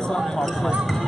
some parts.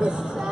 Yes.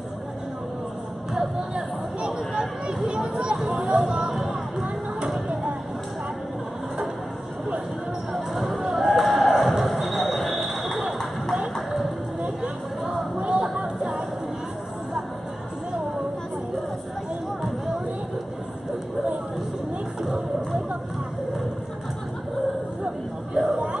No.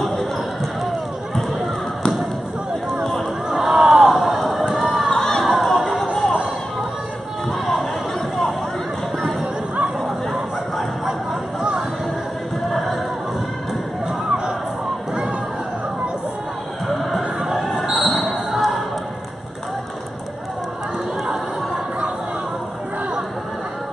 Oh,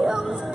Wills.